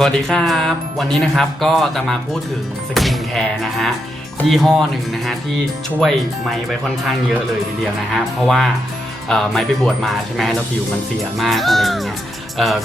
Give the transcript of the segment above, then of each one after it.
สวัสดีครับ วันนี้นะครับก็จะมาพูดถึงสกินแคร์นะฮะยี่ห้อหนึ่งนะฮะที่ช่วยไม้ไว้ค่อนข้างเยอะเลยทีเดียวนะฮะเพราะว่าไม้ไปบวชมาใช่ไหมแล้วผิวมันเสียมากอะไรเงี้ย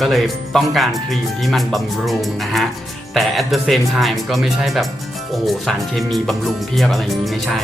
ก็เลยต้องการครีมที่มันบำรุงนะฮะแต่ at the same time ก็ไม่ใช่แบบโอ้โหสารเคมีบำรุงเพียบอะไรอย่างนี้ไม่ใช่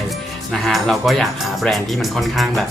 นะฮะเราก็อยากหาแบรนด์ที่มันค่อนข้างแบบ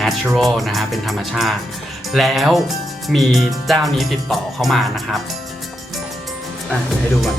natural นะฮะเป็นธรรมชาติ แล้วมีเจ้านี้ติดต่อเข้ามานะครับ อะให้ดูก่อน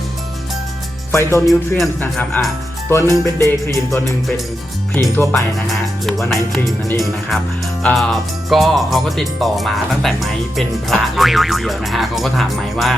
ไฟโตนิวเทรียนนะครับอะตัวหนึ่งเป็นเดย์ครีมตัวหนึ่งเป็นครีมทั่วไปนะฮะหรือว่าไนท์ครีมนั่นเองนะครับอ่าก็เขาก็ติดต่อมาตั้งแต่ไม้เป็นพระเลยทีเดียวนะฮะเขาก็ถามไม้ว่า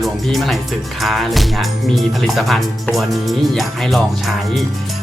หลวงพี่เมื่อไหร่สึกค้าอะไรเงี้ยมีผลิตภัณฑ์ตัวนี้อยากให้ลองใช้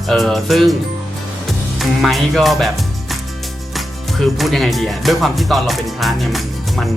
เออซึ่งไม้ก็แบบ คือพูดยังไงดีอะด้วยความที่ตอนเราเป็นพระเนี่ยมันมัน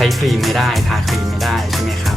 ช้ครีมไม่ได้ทาครีมไม่ได้ใช่ไหมครับ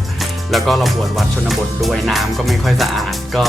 แล้วก็เราบวชวัดชนบทด้วยน้ำก็ไม่ค่อยสะอาด ก็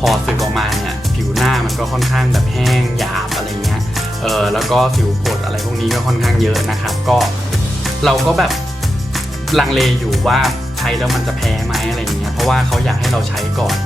พอสึกออกมาเนี่ยผิวหน้ามันก็ค่อนข้างแบบแห้งหยาบอะไรเงี้ยเออแล้วก็สิวผดอะไรพวกนี้ก็ค่อนข้างเยอะนะครับ ก็เราก็แบบลังเลอยู่ว่าใช้แล้วมันจะแพ้ไหมอะไรเงี้ยเพราะว่าเขาอยากให้เราใช้ก่อน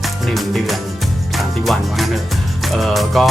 1 เดือน 30 วันว่างั้นเถอะเออก็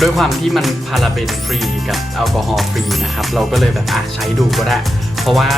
ด้วยความที่มันพาราเบนฟรีกับแอลกอฮอล์ฟรีนะครับ เราก็เลยแบบอะใช้ดูก็ได้ เพราะว่า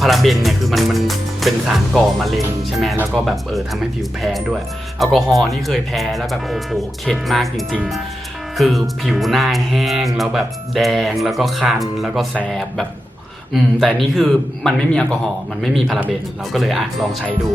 พาราเบนเนี่ยคือมันมันเป็นสารก่อมะเร็งใช่ไหมแล้วก็แบบเออทำให้ผิวแพ้ด้วยแอลกอฮอล์นี่เคยแพ้แล้วแบบโอ้โหเข็ดมากจริง ๆ คือผิวหน้าแห้งแล้วแบบแดงแล้วก็คันแล้วก็แสบแบบอืมแต่นี่คือมันไม่มีแอลกอฮอล์มันไม่มีพาราเบน เราก็เลยอะลองใช้ดู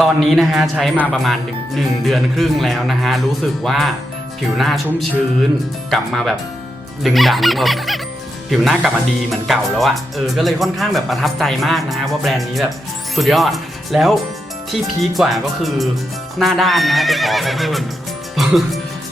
ตอนนี้นะฮะใช้มาประมาณหนึ่งหนึ่งเดือนครึ่งแล้วนะฮะรู้สึกว่า ผิวหน้าชุ่มชื้น กลับมาแบบดึงดังแบบผิวหน้ากลับมาดีเหมือนเก่าแล้วอะเออก็เลยค่อนข้างแบบประทับใจมากนะฮะว่าแบรนด์นี้แบบสุดยอด แล้วที่พีคกว่าก็คือหน้าด้านนะฮะไปขอเขาเพิ่ม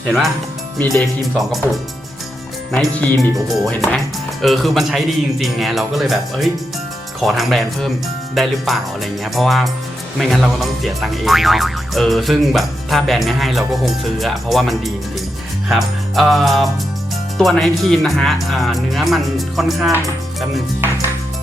เห็นว่ามีเดย์ครีมสองกระปุกไนท์ครีมอีกโอ้โหเห็นไหมเออคือมันใช้ดีจริงๆไงเราก็เลยแบบเอ้ยขอทางแบรนด์เพิ่มได้หรือเปล่าอะไรเงี้ยเพราะว่า ไม่งั้นเราก็ต้องเสียตังค์เองเนาะเออซึ่งแบบถ้าแบรนด์ไม่ให้เราก็คงซื้ออะเพราะว่ามันดีจริงๆครับเอ่อตัวไนท์ครีมนะฮะอ่าเนื้อมันค่อนข้างแป๊บนึง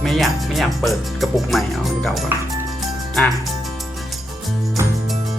ไม่อยากไม่อยากเปิดกระปุกใหม่เอาเก่าก่อนอะ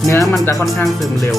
เนื้อมันจะค่อนข้างซึมเร็ว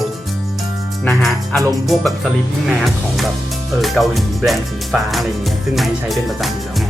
นะฮะอารมณ์พวกแบบ sleeping mask ของแบบเออเกาหลีแบรนด์สีฟ้าอะไรเงี้ยซึ่งไนท์ใช้เป็นประจำอยู่แล้วไง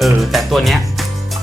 เออแต่ตัวเนี้ย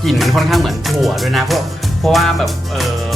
กลิ่นมันค่อนข้างเหมือนถั่วด้วยนะเพราะ เพราะว่าแบบเออ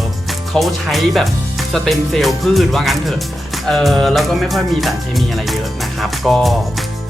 เขาใช้แบบสเต็มเซลล์พืชว่างั้นเถอะเออแล้วก็ไม่ค่อยมีสารเคมีอะไรเยอะนะครับ ก็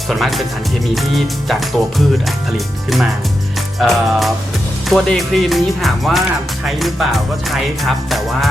ส่วนมากเป็นสารเคมีที่จากตัวพืชอะผลิตขึ้นมาเออตัวเดย์ครีมนี้ถามว่าใช้หรือเปล่าก็ใช้ครับ แต่ว่า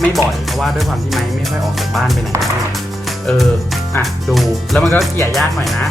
ไม่บ่อยเพราะว่าด้วยความที่ไม้ไม่ค่อยออกจากบ้านไปไหนเอออะดูแล้วมันก็เกี่ยยากหน่อยนะ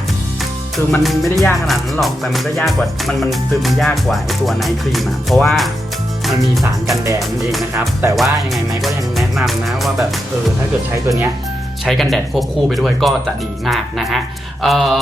คือมันไม่ได้ยากขนาดนั้นหรอกแต่มันก็ยากกว่ามันมันซึมยากกว่าตัวไนท์ครีมอะเพราะว่า มันมีสารกันแดดนั่นเองนะครับ แต่ว่ายังไงไหมก็ยังแนะนำนะว่าแบบเออถ้าเกิดใช้ตัวเนี้ยใช้กันแดดควบคู่ไปด้วยก็จะดีมากนะฮะเอ่อ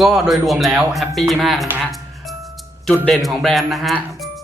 ก็โดยรวมแล้วแฮปปี้มากนะฮะจุดเด่นของแบรนด์นะฮะ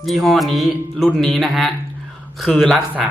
ยี่ห้อนี้รุ่นนี้นะฮะคือรักษา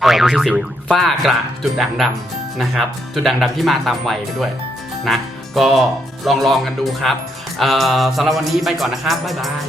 เออไม่ใช่สิวฝ้ากระจุดด่างดำนะครับ จุดด่างดำที่มาตามวัยก็ด้วยนะก็ลองลองกันดูครับสำหรับวันนี้ไปก่อนนะครับ บ๊ายบาย